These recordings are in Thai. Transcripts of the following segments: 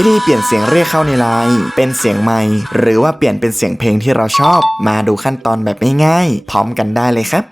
วิธีเปลี่ยนเสียงเรียกเข้าในไลน์เป็นเสียงใหม่หรือว่าเปลี่ยนเป็นเสียงเพลงที่เราชอบ มาดูขั้นตอนแบบง่ายๆพร้อมกันได้เลยครับ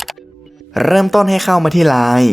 เริ่มต้นให้เข้ามาที่ไลน์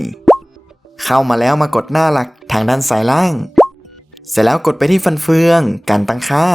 เข้ามาแล้วมากดหน้าหลักทางด้านซ้ายล่าง เสร็จแล้วกดไปที่ฟันเฟือง การตั้งค่า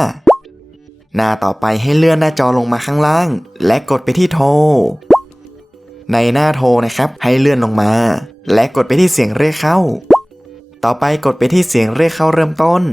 หน้าต่อไปให้เลื่อนหน้าจอลงมาข้างล่าง และกดไปที่โทร ในหน้าโทรนะครับให้เลื่อนลงมา และกดไปที่เสียงเรียกเข้า ต่อไปกดไปที่เสียงเรียกเข้าเริ่มต้น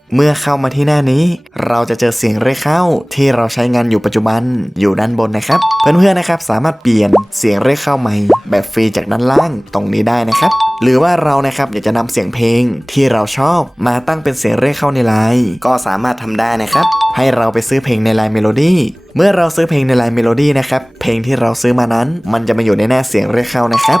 เมื่อเข้ามาที่หน้านี้ เราจะเจอเสียงเรียกเข้าที่เราใช้งานอยู่ปัจจุบันอยู่ด้านบนนะครับ เพื่อนๆนะครับสามารถเปลี่ยนเสียงเรียกเข้าใหม่ แบบฟรีจากด้านล่างตรงนี้ได้นะครับ หรือว่าเรานะครับอยากจะนำเสียงเพลงที่เราชอบมาตั้งเป็นเสียงเรียกเข้าในไลน์ก็สามารถทำได้นะครับ ให้เราไปซื้อเพลงในไลน์เมโลดี้เมื่อเราซื้อเพลงในไลน์เมโลดี้นะครับ เพลงที่เราซื้อมานั้น มันจะมาอยู่ในหน้าเสียงเรียกเข้านะครับ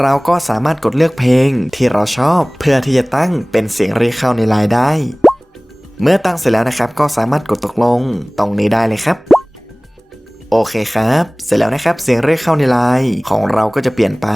เราก็สามารถกดเลือกเพลงที่เราชอบ เพื่อที่จะตั้งเป็นเสียงเรียกเข้าในไลน์ได้ เมื่อตั้งเสร็จแล้วนะครับ ก็สามารถกดตกลงตรงนี้ได้เลยครับ โอเคครับ เสร็จแล้วนะครับ เสียงเรียกเข้าในไลน์ของเราก็จะเปลี่ยนไป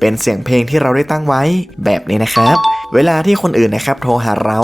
เป็นเสียงเพลงที่เราได้ตั้งไว้แบบนี้นะครับ เวลาที่คนอื่นนะครับ โทรหาเรา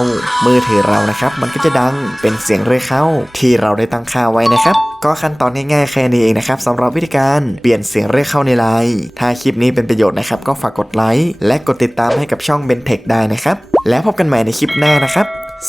มือถือเรานะครับ มันก็จะดังเป็นเสียงเรียกเข้า ที่เราได้ตั้งค่าไว้นะครับก็ขั้นตอนง่ายๆแค่นี้เองนะครับสำหรับวิธีการเปลี่ยนเสียงเรียกเข้าในไลน์ถ้าคลิปนี้เป็นประโยชน์นะครับ ก็ฝากกดไลค์และกดติดตามให้กับช่อง b e n t e c h ได้นะครับ แล้วพบกันใหม่ในคลิปหน้านะครับ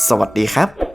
สวัสดีครับ